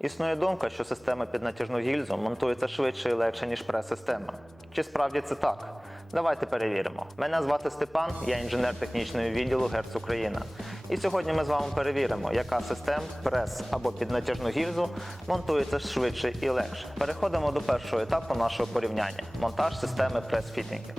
Існує думка, що система під натяжну гільзу монтується швидше і легше, ніж прес-система. Чи справді це так? Давайте перевіримо. Мене звати Степан, я інженер технічного відділу Герц Україна. І сьогодні ми з вами перевіримо, яка система прес або під натяжну гільзу монтується швидше і легше. Переходимо до першого етапу нашого порівняння монтаж системи прес-фітінгів.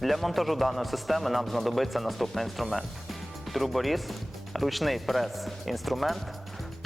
Для монтажу даної системи нам знадобиться наступний інструмент: труборіз, ручний прес-інструмент,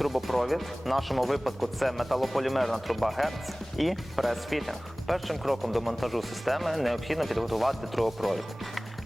трубопровід. В нашому випадку це металополімерна труба Герц і прес-фітинг. Першим кроком до монтажу системи необхідно підготувати трубопровід.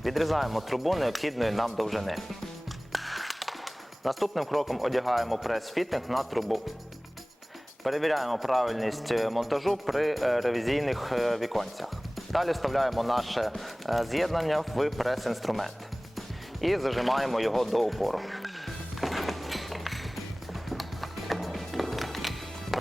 Відрізаємо трубу необхідної нам довжини. Наступним кроком одягаємо прес-фітинг на трубу. Перевіряємо правильність е, монтажу при е, ревізійних е, віконцях. Далі вставляємо наше з'єднання в прес-інструмент і зажимаємо його до упору.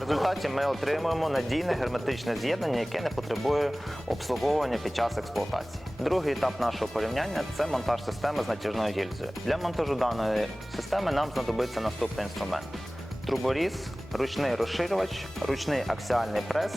Результаті ми отримуємо надійне герметичне з'єднання, яке не потребує обслуговування під час експлуатації. Другий етап нашого порівняння це монтаж системи з натяжною гільзою. Для монтажу даної системи нам знадобиться наступний інструмент: труборіз, ручний розширювач, ручний аксіальний прес,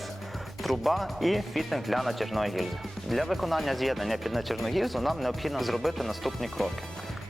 труба і фітинг для натяжної гільзи. Для виконання з'єднання під натяжну гільзу нам необхідно зробити наступні кроки.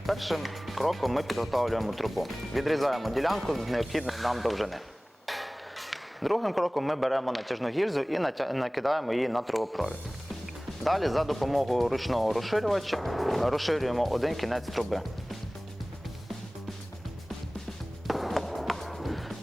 Першим кроком ми підготовлюємо трубу. Відрізаємо ділянку з необхідної нам довжини. Другим кроком ми беремо натяжну гільзу і накидаємо її на трубопровід. Далі за допомогою ручного розширювача розширюємо один кінець труби.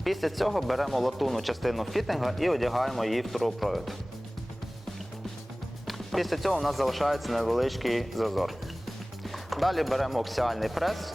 Після цього беремо латунну частину фітинга і одягаємо її в трубопровід. Після цього у нас залишається невеличкий зазор. Далі беремо оксіальний прес,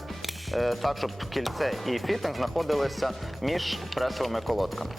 е, так щоб кільце і фітинг знаходилися між пресовими колодками.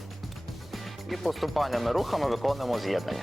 І поступальними рухами виконуємо з'єднання.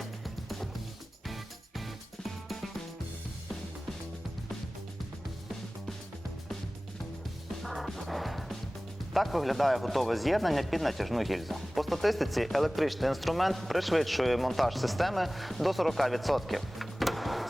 Так виглядає готове з'єднання під натяжну гільзу. По статистиці електричний інструмент пришвидшує монтаж системи до 40%.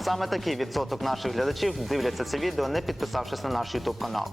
Саме такий відсоток наших глядачів дивляться це відео, не підписавшись на наш YouTube канал.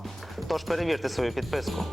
Тож перевірте свою підписку.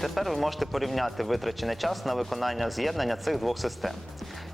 Тепер ви можете порівняти витрачений час на виконання з'єднання цих двох систем.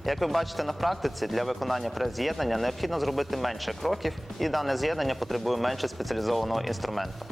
Як ви бачите на практиці, для виконання прес-з'єднання необхідно зробити менше кроків, і дане з'єднання потребує менше спеціалізованого інструменту.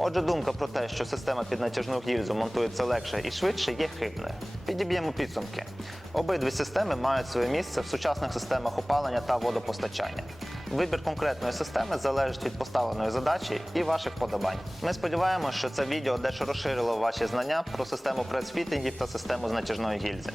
Отже, думка про те, що система під натяжну гільзу монтується легше і швидше, є хибною. Підіб'ємо підсумки. Обидві системи мають своє місце в сучасних системах опалення та водопостачання. Вибір конкретної системи залежить від поставленої задачі і ваших подобань. Ми сподіваємося, що це відео дещо розширило ваші знання про систему прес-фітингів та систему з натяжної гільзи.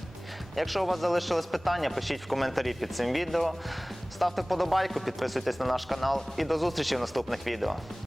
Якщо у вас залишились питання, пишіть в коментарі під цим відео. Ставте вподобайку, підписуйтесь на наш канал і до зустрічі в наступних відео.